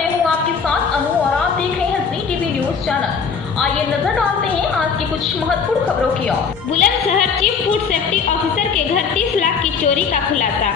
मैं हूँ आपके साथ अनु और आप देख रहे हैं जी टीवी न्यूज़ चैनल आइए नज़र डालते हैं आज की कुछ महत्वपूर्ण खबरों की ओर। Bulandshahr chief food safety officer के घर 30 लाख की चोरी का खुलासा।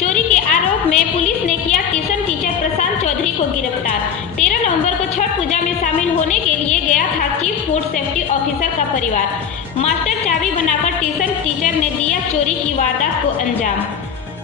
चोरी के आरोप में पुलिस ने किया ट्यूशन टीचर प्रशांत चौधरी को गिरफ़्तार। 13 नवंबर को छठ पूजा में शामिल होने के लिए गया था चीफ फ़ूड सेफ्टी ऑफिसर का परिवार। मास्टर चाबी बनाकर ट्यूशन टीचर ने दिया चोरी की वारदात को अंजाम।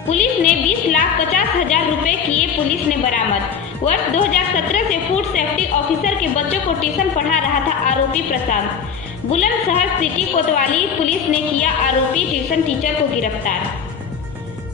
पुलिस ने 20 लाख पचास हज़ार रूपए किए पुलिस ने बरामद। वर्ष 2017 से फ़ूड सेफ्टी ऑफिसर के बच्चों को ट्यूशन पढ़ा रहा था आरोपी प्रशांत। बुलंदशहर सिटी कोतवाली पुलिस ने किया आरोपी ट्यूशन टीचर को गिरफ़्तार।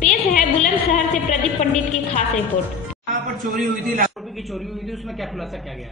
पेश है बुलंदशहर से प्रदीप पंडित की खास रिपोर्ट। यहाँ पर चोरी हुई थी लाख रुपए की चोरी हुई थी उसमें क्या खुलासा किया गया?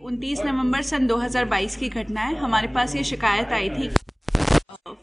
29 नवंबर सन 2022 की घटना है। हमारे पास ये शिकायत आई थी।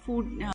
फ़ूड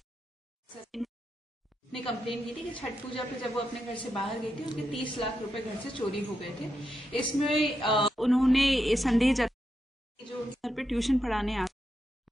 ने कंप्लेन की थी कि छठ पूजा पे जब वो अपने घर से बाहर गई थी, उनके 30 लाख रुपए घर से चोरी हो गए थे। इसमें उन्होंने संदेह जो घर पे ट्यूशन पढ़ाने आते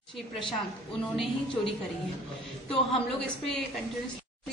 श्री प्रशांत, उन्होंने ही चोरी करी है। तो हम लोग इस पे कंटिन्यूसली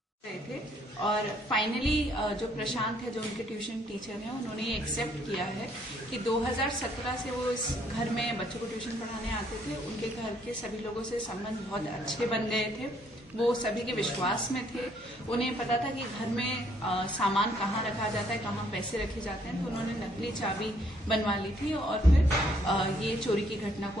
रहे थे और फाइनली जो प्रशांत है, जो उनके ट्यूशन टीचर हैं, उन्होंने ये एक्सेप्ट किया है कि 2017 से वो इस घर में बच्चों को ट्यूशन पढ़ाने आते थे। उनके घर के सभी लोगों से संबंध बहुत अच्छे बन गए थे। वो सभी के विश्वास में थे। उन्हें पता था कि घर में अ, सामान कहाँ रखा जाता है कहाँ पैसे रखे जाते हैं तो उन्होंने नकली चाबी बनवा ली थी और फिर अ, ये चोरी की घटना को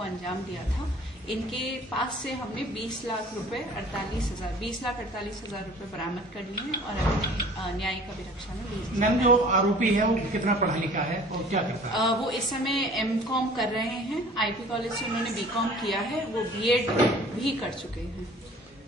अंजाम दिया था। इनके पास से हमने 20 लाख रुपए अड़तालीस हज़ार बीस लाख अड़तालीस हज़ार रुपए बरामद कर लिए हैं और अभी न्यायिक अभिरक्षा में मैम जो आरोपी है वो कितना पढ़ा लिखा है और क्या करता है? वो इस समय एम कॉम कर रहे हैं। आईपी कॉलेज से उन्होंने बी किया है। वो बीएड भी कर चुके हैं।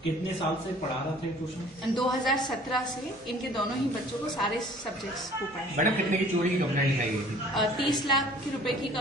कितने साल से पढ़ा रहा था ट्यूशन? 2017 से इनके दोनों ही बच्चों को सारे सब्जेक्ट्स को पढ़ाया मैडम कितने की चोरी की घटना लिखाई गई थी? तीस लाख के रुपए की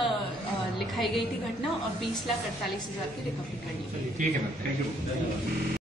लिखाई गई थी घटना और बीस लाख अड़तालीस हज़ार की रिकवरी कर ली ठीक है मैम थैंक यू